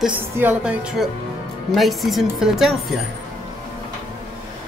this is the elevator at Macy's in Philadelphia.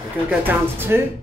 We're going to go down to two.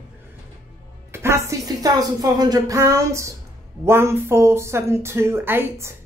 Capacity 3,400 pounds, 14728.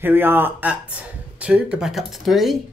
Here we are at two, go back up to three.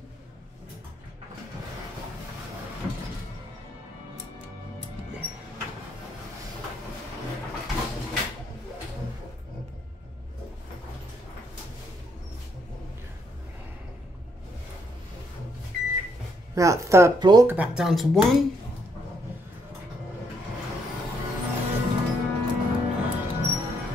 Now third floor, go back down to one.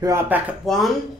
Here are back at one.